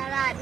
กราช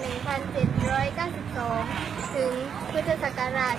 1792 ถึงพุทธศักราช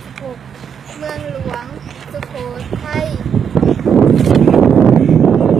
2126 เมืองหลวง สุโขทัย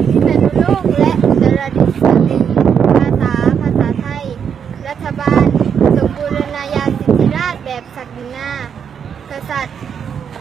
พิษณุโลกและอุตรดิตถ์ส่วนหนึ่งภาษาภาษาไทย รัฐบาล สมบูรณาญาสิทธิราชแบบศักดินา กษัตริย์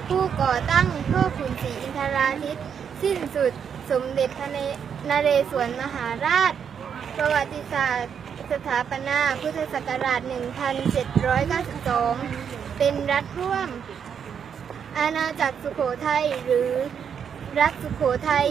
ผู้ก่อตั้งพ่อขุนศรีอินทราทิตสิ้นสุดสมเด็จพระนเรศวรมหาราช ประวัติศาสตร์ สถาปนาพุทธศักราช 1792 เป็นรัฐร่วม อาณาจักรสุโขทัยหรือรัฐสุโขทัย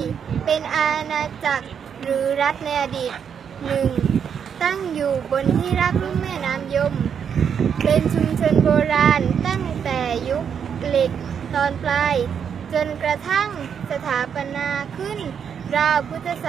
เป็นอาณาจักรหรือรัฐในอดีตหนึ่งตั้งอยู่บนที่ราบลุ่มแม่น้ำยม เป็นชุมชนโบราณตั้งแต่ยุคเหล็กตอนปลาย จนกระทั่งสถาปนาขึ้นราวพุทธศ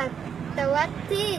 ตวรรษที่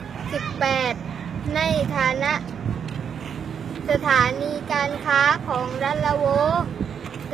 18 ในฐานะ สถานีการค้าของรัฐละโว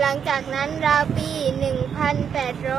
หลังจากนั้นราวปี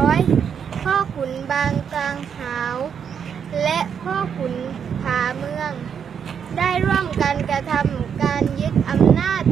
1,800 พ่อขุนบางกลางหาว และพ่อขุนผาเมือง ได้ร่วมกันกระทำการยึดอำนาจ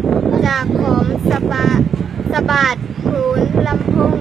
จากขอมสบาสบาดโขนลำพง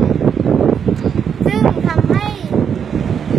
ทำให้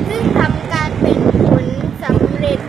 ซึ่งทำการเป็นผลสำเร็จ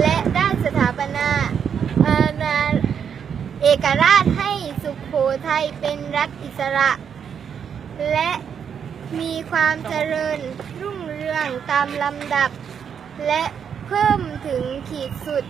และได้สถาปนาอาณาเอกราชให้สุขโขทัยเป็นรัฐอิสระ และมีความเจริญรุ่งเรืองตามลำดับ และเพิ่มถึงขีดสุด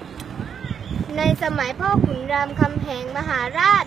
ในสมัยพ่อขุนรามคำแหงมหาราช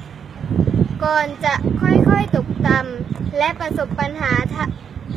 ก่อนจะค่อยๆตกต่ำและประสบปัญหาท,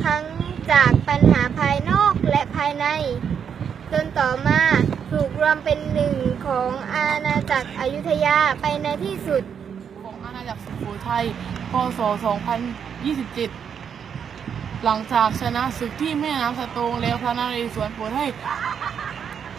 ทั้งจากปัญหาภายนอกและภายใน จนต่อมาถูกรวมเป็นหนึ่งของอาณาจักรอยุธยาไปในที่สุด ของอาณาจักรสุโขทัยพศ 2027 หลังจากชนะศึกที่แม่น้ำสะโตงแล้วพระนเรศวรโปรดให้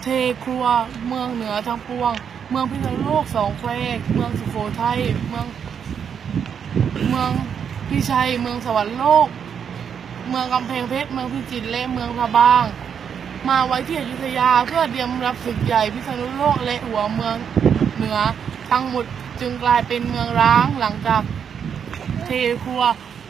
เทครัวเมืองเหนือทั้งปวง เมืองพิษณุโลกสองแควเมืองสุโขทัยเมืองเมืองพิชัย เมืองสวรรคโลก เมืองกำแพงเพชร เมืองพิจิตรและเมืองพะบาง มาไว้ที่อยุธยาเพื่อเตรียมรับศึกใหญ่พิษณุโลกและหัวเมืองเหนือทั้งหมดจึงกลายเป็นเมืองร้างหลังจากเทครัว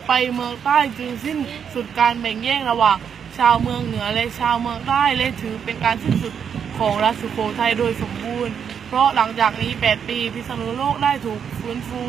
ไปเมืองใต้จึงสิ้นสุดการแบ่งแยกระหว่าง ชาวเมืองเหนือและชาวเมืองใต้และถือเป็นการสิ้นสุดของรัฐสุโขทัยโดยสมบูรณ์ เพราะหลังจากนี้ 8 ปีพิษณุโลกได้ถูกฟื้นฟู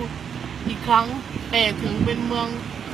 อีกครั้งแต่ถึงเป็นเมือง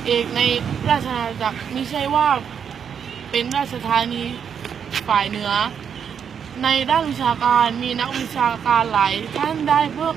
เอกในราชอาณาจักรไม่ใช่ว่าเป็นราชธานีฝ่ายเหนือ ในด้านวิชาการมีนักวิชาการหลายท่านได้เพิ่ม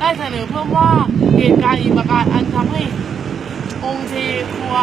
ได้เสนอเพิ่มว่าเหตุการณ์อีกประการอันทำให้ องค์เทครัว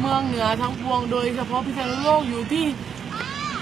เมืองเหนือทั้งปวงโดยเฉพาะพิษณุโลกอยู่ที่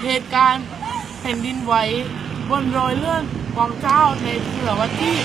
เหตุการณ์แผ่นดินไหวบนรอยเลื่อนวังเจ้าในเถือวันที่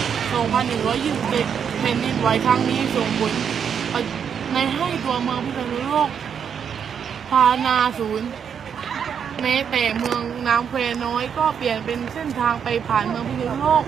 2127 แผ่นดินไหวครั้งนี้ส่งผลในให้ตัวเมืองพิษณุโลก พานาศูนย์แม้แต่เมืองน้ำแควน้อยก็เปลี่ยนเป็นเส้นทางไปผ่านเมืองพิษณุโลก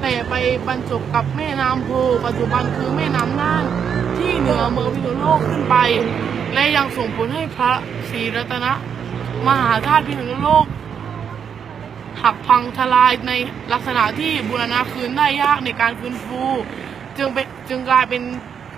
แต่ไปบรรจบกับแม่น้ำโพปัจจุบันคือแม่น้ำน่าน เหนือเมืองพิษณุโลกขึ้นไป และยังส่งผลให้พระศรีรัตนมหาธาตุพิษณุโลก หักพังทลายในลักษณะที่บูรณะคืนได้ยากในการฟื้นฟู จึงเป็นจึงกลายเป็น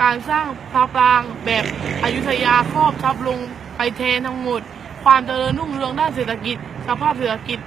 การสร้างพระปรางแบบอยุธยาครอบทับลงไปแทนทั้งหมด ความเจริญรุ่งเรืองด้านเศรษฐกิจ สภาพเศรษฐกิจ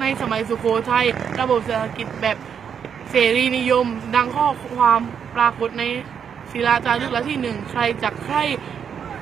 ในสมัยสุโขทัยระบบเศรษฐกิจแบบเสรีนิยม ดังข้อความปรากฏใน ศิลาจารึกละที่หนึ่งใครจักใคร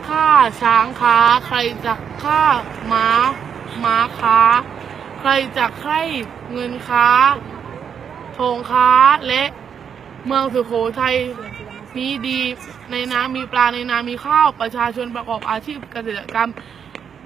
ฆ่าช้างค้า ใครจักฆ่าม้าม้าค้า ใครจักใครเงินค้าทองค้าและเมืองสุโขทัยมีดีในน้ำมีปลาในนามีข้าวประชาชนประกอบอาชีพเกษตรกรรม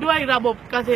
ด้วยระบบเกษ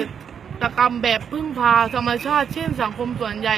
ตรกรรมแบบพึ่งพาธรรมชาติ เช่นสังคมส่วนใหญ่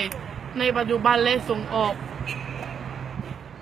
ในปัจจุบันและส่งออก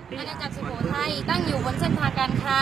อาณาจักรสุโขทัยตั้งอยู่บนเส้นทางการค้า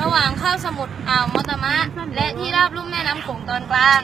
ระหว่างข้าวสมุทรอ่าวมอตมะ และที่ราบลุ่มแม่น้ำโขงตอนกลาง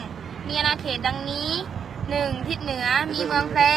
มีอาณาเขตดังนี้ 1. ทิศเหนือมีเมืองแพร่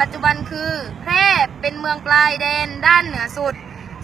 ปัจจุบันคือแพร่เป็นเมืองปลายแดนด้านเหนือสุด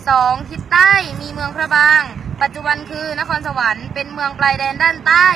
2. ทิศใต้มีเมืองพระบาง ปัจจุบันคือนครสวรรค์เป็นเมืองปลายแดนด้านใต้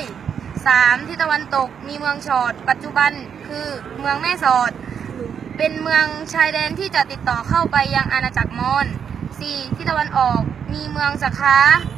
3. ทิศตะวันตกมีเมืองชอด ปัจจุบันคือเมืองแม่สอด เป็นเมืองชายแดนที่จะติดต่อเข้าไปยังอาณาจักรมอญ 4. ที่ตะวันออกมีเมืองสะค้า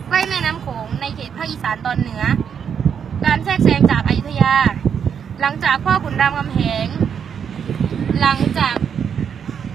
ใกล้แม่น้ำโขงในเขตภาคอีสานตอนเหนือ การแทรกแซงจากอยุธยา หลังจากพ่อขุนรามคำแหง หลังจาก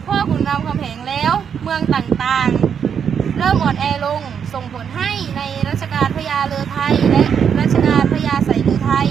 พ่อขุนรามคำแหงแล้ว เมืองต่างๆ เริ่มอ่อนแอลงส่งผลให้ในรัชกาลพระยาเรือไทยและรัชกาลพระยาสายเรือไทย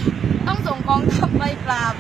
ต้องส่งกองทัพไปปราบ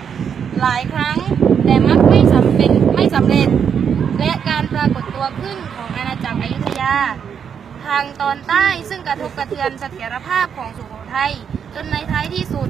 หลายครั้ง แต่มักไม่สำเป็นไม่สำเร็จ และการปรากฏตัวขึ้นของอาณาจักรอยุธยา ทางตอนใต้ซึ่งกระทบกระเทือนเสถียรภาพของสุโขทัยจนในท้ายที่สุด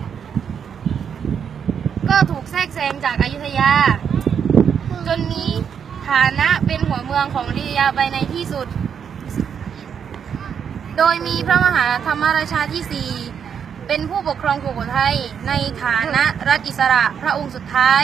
ก็ถูกแทรกแซงจากอายุทยา จนมีฐานะเป็นหัวเมืองของอยุธยาไปในที่สุด โดยมีพระมหาธรรมราชาที่สี่ เป็นผู้ปกครองสุโขทัยในฐานะรัฐอิสระพระองค์สุดท้าย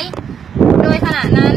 โดยขณะนั้น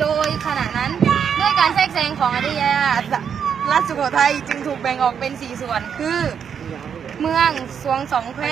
โดยขณะนั้นด้วยการแทรกแซงของอยุธยารัฐสุโขทัยจึงถูกแบ่งออกเป็นสี่ส่วนคือ เมืองสวงสองแคว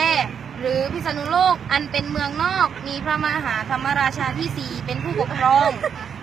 หรือพิษณุโลกอันเป็นเมืองนอกมีพระมหาธรรมราชาที่สี่เป็นผู้ปกครอง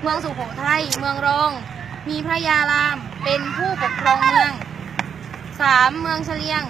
เมืองสุโขทัยเมืองรอง มีพระยารามเป็นผู้ปกครองเมืองสามเมืองเฉลียง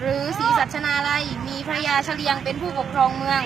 หรือศรีสัชนาลัย มีพระยาเฉลียงเป็นผู้ปกครองเมือง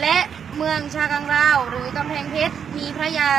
และเมืองชากังราว หรือกำแพงเพชร มีพระยา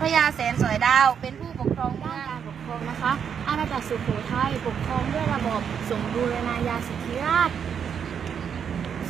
พระยาแสนสวยดาว เป็นผู้ปกครองเมืด้าอนงการปกครองนะคะ อาณาจักรสุโขทัยปกครองด้วยระบบสมบูรณาญาสิทธิราช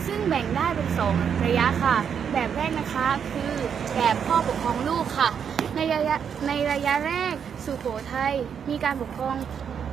ซึ่งแบ่งได้เป็นสองระยะค่ะ แบบแรกนะคะคือแบบพ่อปกครองลูกค่ะ ในระยะในระยะแรกสุโขทัยมีการปกครอง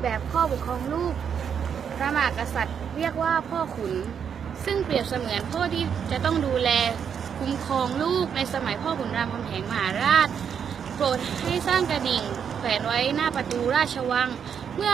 แบบพ่อปกครองลูก พระมหากษัตริย์เรียกว่าพ่อขุน ซึ่งเปรียบเสมือนพ่อที่จะต้องดูแลคุ้มครองลูกในสมัยพ่อขุนรามคำแหงมหาราช โปรดให้สร้างกระดิ่งแขวนไว้หน้าประตูราชวัง เมื่อ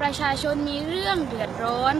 ประชาชนมีเรื่องเดือดร้อน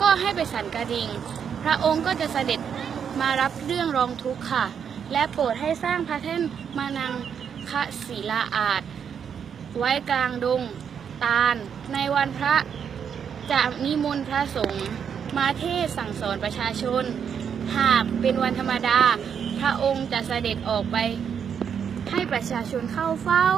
ก็ให้ไปสั่นกระดิ่ง พระองค์ก็จะเสด็จมารับเรื่องร้องทุกข์ค่ะ และโปรดให้สร้างพระแท่นมานังคะศิลาอาจไว้กลางดงตาลในวันพระ จะนิมนต์พระสงฆ์มาเทศสั่งสอนประชาชน หากเป็นวันธรรมดา พระองค์จะเสด็จออกไป ให้ประชาชนเข้าเฝ้า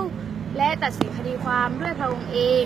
และตัดสินคดีความด้วยพระองค์เอง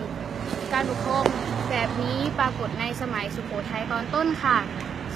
การปกครองแบบนี้ปรากฏในสมัยสุโขทัยตอนต้นค่ะ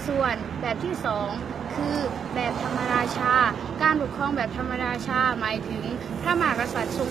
ส่วนแบบที่สองคือแบบธรรมราชา การปกครองแบบธรรมราชาหมายถึงพระมหากษัตริย์ทรง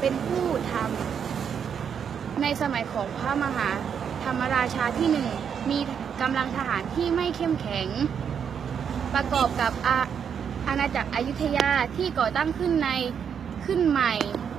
เป็นผู้ทำในสมัยของพระมหา ธรรมราชาที่หนึ่งมีกำลังทหารที่ไม่เข้มแข็ง ประกอบกับอาอาณาจักรอยุธยาที่ก่อตั้งขึ้นในขึ้นใหม่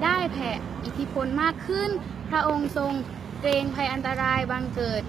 ได้แผ่อิทธิพลมากขึ้น พระองค์ทรงเกรงภัยอันตรายบังเกิด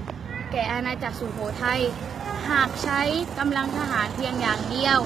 แก่อาณาจักรสุโขทัยหากใช้กำลังทหารเพียงอย่างเดียว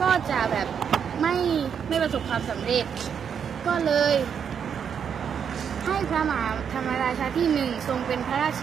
ก็จะแบบไม่ไม่ประสบความสำเร็จ ก็เลย ให้พระมหาธรรมราชาที่หนึ่งทรงเป็นพระราช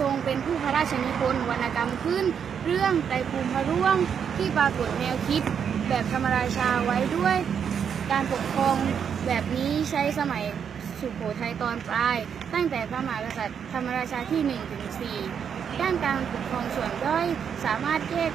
ทรงเป็นผู้พระราชนิพนธ์วรรณกรรมขึ้น เรื่องไตรภูมิพระร่วงที่ปรากฏแนวคิด แบบธรรมราชาไว้ด้วย การปกครองแบบนี้ใช้สมัยสุโขทัยตอนปลาย ตั้งแต่พระมหากษัตริย์ธรรมราชาที่1ถึง4ด้านการปกครองส่วนย่อยสามารถแยก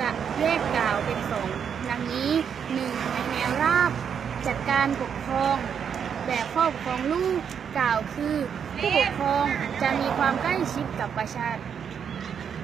กะแยกกล่าวเป็นสองดังนี้ 1. ในแนวราบ จัดการปกครอง แบบพ่อปกครองลูกกล่าวคือ ผู้ปกครองจะมีความใกล้ชิดกับประชา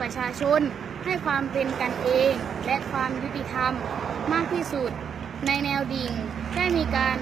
ประชาชน ให้ความเป็นกันเอง และความยุติธรรมมากที่สุด ในแนวดิ่งได้มีการ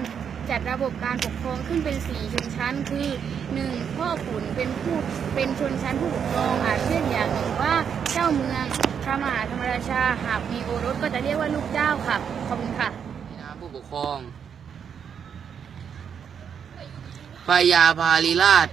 จัดระบบการปกครองขึ้นเป็นสี่ชนชั้น คือ 1. พ่อขุนเป็นผู้เป็นชนชั้นผู้ปกครองอาจเช่นอย่างหนึ่งว่าเจ้าเมืองพระมหาธรรมราชาหากมีโอรสก็จะเรียกว่าลูกเจ้าค่ะขอบคุณค่ะนามผู้ปกครอง พยาพาลีราช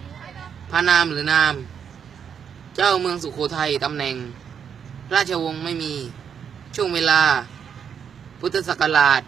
พระนามหรือนาม เจ้าเมืองสุโขทัยตำแหน่ง ราชวงศ์ไม่มี ช่วงเวลา พุทธศักราช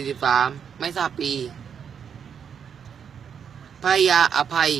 1043 ไม่ทราบปีพยาอภัย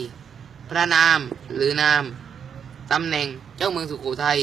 พระนามหรือนาม ตำแหน่งเจ้าเมืองสุโขทัย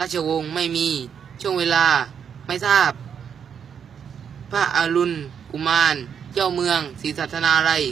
ราชวงศ์ไม่มี ช่วงเวลาไม่ทราบ พระอรุณกุมาร เจ้าเมืองศรีสัชนาลัย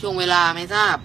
ช่วงเวลาไม่ทราบ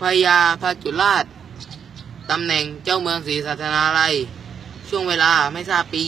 พญาพระจุราชตำแหน่งเจ้าเมืองศรีสัชนาลัย ช่วงเวลาไม่ทราบปี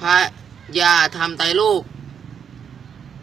พระยาธรรมไตรโลก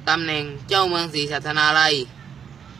ตำแหน่งเจ้าเมืองศรีสัทนาลัย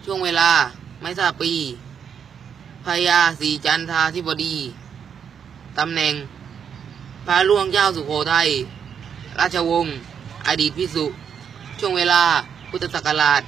ช่วงเวลาไม่ทราบปีพระยาศรีจันทาธิบดี ตำแหน่ง พระล่วงเจ้าสุโขทัย ราชวงศ์ อดีตพิสุช่วงเวลาพุทธศักราช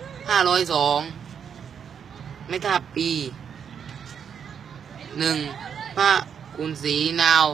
1502 ไม่ทราบปีหนึ่งพระกุณศรีนาว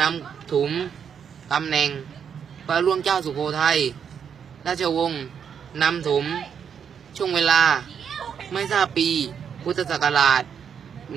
นำถุมตำแหน่ง พระร่วงเจ้าสุโขทัย ราชวงศ์นำถุม ช่วงเวลา ไม่ทราบปี พุทธศักราช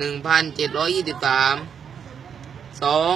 1723สอง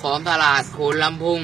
ขอมตลาดโขนลำพุง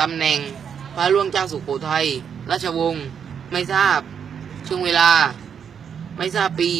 ตำแหน่งพระร่วงเจ้าสุโขทัยราชวงศ์ไม่ทราบ ช่วงเวลา ไม่ทราบปี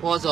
พศ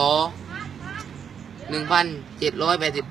1780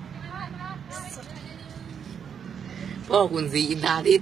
พ่อคุณศรีอินทราทิต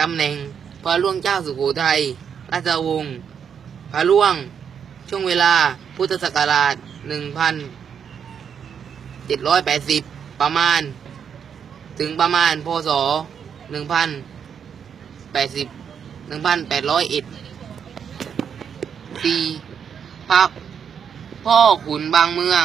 ตำแหน่งพระร่วงเจ้าสุโขทัยราชวงศ์พระร่วง ช่วงเวลาพุทธศักราช 1780 ประมาณ ถึงประมาณพศ1080 1801สี่พักพ่อขุนบางเมือง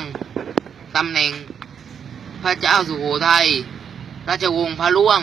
ตำแหน่ง พระเจ้าสุโขทัย ราชวงศ์พระล่วง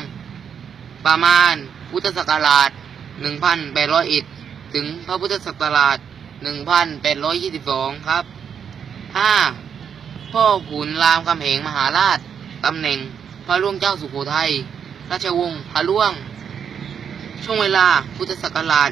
ประมาณ พุทธศักราช 1801 ถึงพระพุทธศักราช 1822 ครับ 5. พ่อขุนรามคำแหงมหาราช ตำแหน่งพระล่วงเจ้าสุโขทัย ราชวงศ์พระล่วง ช่วงเวลาพุทธศักราช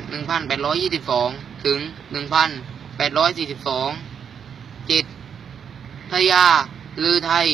1822 ถึง 1842 7. พญาลือไทย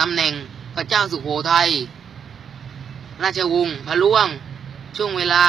ตำแหน่งพระเจ้าสุโขทัย ราชวงศ์พระล่วง ช่วงเวลา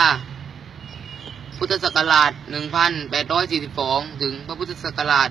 พุทธศักราช 1842 ถึงพระพุทธศักราช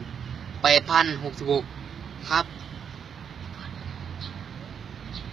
8066 ครับ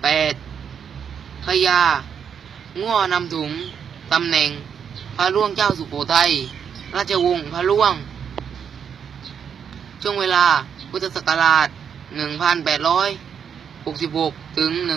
8. พญาง่อนำถุงตำแหน่ง พระล่วงเจ้าสุโขทัยราชวงศ์พระล่วง ช่วงเวลาพุทธศักราช 1866 ถึง 1890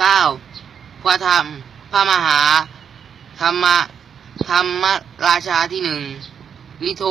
9. พระธรรม พระมหา ธรรมธรรมราชาที่หนึ่งลิโท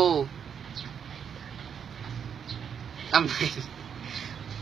ตำแหน่ง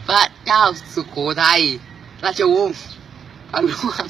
พระเจ้าสุโขทัย ราชวงศ์พระร่วง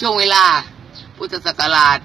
ช่วงเวลา พุทธศักราช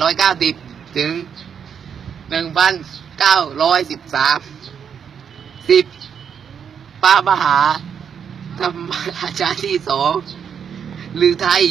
1890 ถึง 1913 10. พระมหาธรรมราชาที่สองหรือไทย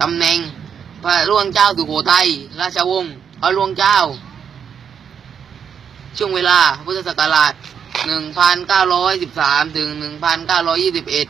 ตำแหน่ง พระร่วงเจ้าสุโขทัย ราชวงศ์พระร่วงเจ้า ช่วงเวลา พุทธศักราช หนึ่งพันเก้าร้อยสิบสามถึงหนึ่งพันเก้าร้อยยี่สิบเอ็ด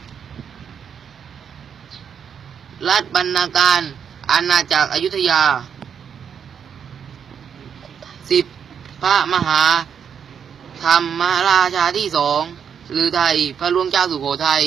รัฐบรรณาการอาณาจักรอยุธยาสิบพระมหา ธรรมราชาที่สองลือไทย พระร่วงเจ้าสุโขทัย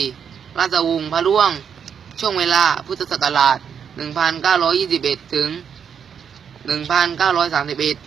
ราชวงศ์พระร่วง ช่วงเวลาพุทธศักราช 1921 ถึง 1931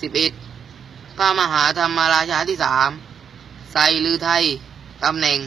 11พระมหาธรรมราชาที่สาม ไซลือไทย ตำแหน่ง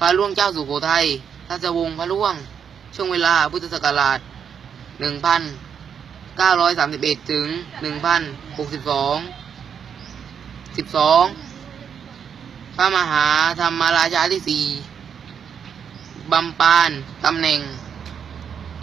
พระร่วงเจ้าสุโขทัยราชวงศ์พระร่วง ช่วงเวลาพุทธศักราช 1931 ถึง 1062 12. พระมหาธรรมราชาที่สี่บำปานตำแหน่ง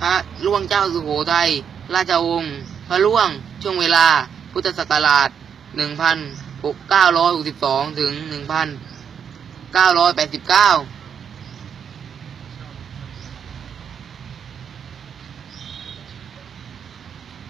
พระล่วงเจ้าสุโขทัยราชวงศ์พระล่วงช่วงเวลาพุทธศักราช 1,000 1962ถึง1989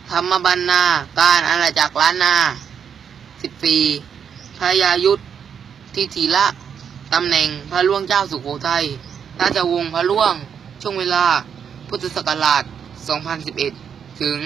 ธรรมบรรณาการอาณาจักรล้านนา14พระยายุทธทิฏฐิละตำแหน่งพระล่วงเจ้าสุโขทัยราชวงศ์พระล่วง ช่วงเวลา พุทธศักราช 2011 ถึง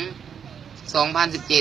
2017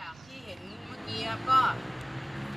จากที่เห็นเมื่อกี้ครับก็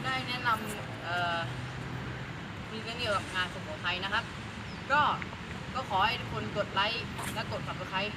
ได้ แนะนำมีเรื่องเกี่ยวกับงานสุโขทัยนะครับ ก็ก็ขอให้ทุกคนกดไลค์และกด subscribe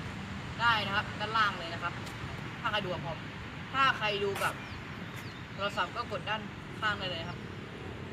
ได้นะครับ ด้านล่างเลยนะครับ ถ้าใครดูกับผมถ้าใครดูกับโทรศัพท์ก็กดด้านข้างได้เลยครับ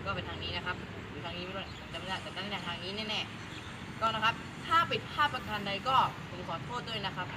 ก็เป็นทางนี้นะครับหรือทางนี้ไม่รู้จำไม่ได้แต่น่าจะทางนี้แน่ๆก็นะครับ ถ้าปิดภาพประการใดก็ผมขอโทษด้วยนะครับ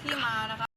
ที่มานะครับ